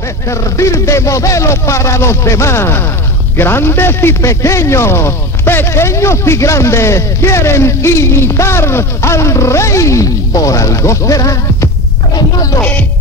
de servir de modelo para los demás. Grandes y pequeños, pequeños y grandes, quieren imitar al rey. Por algo será.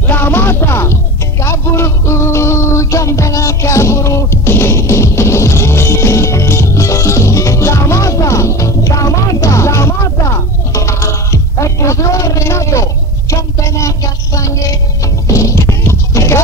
La mata.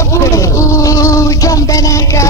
Kaburu.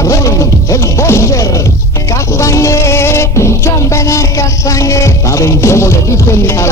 Rey, el boxer. Kasange, jambana kasange. ¿Saben cómo le dicen al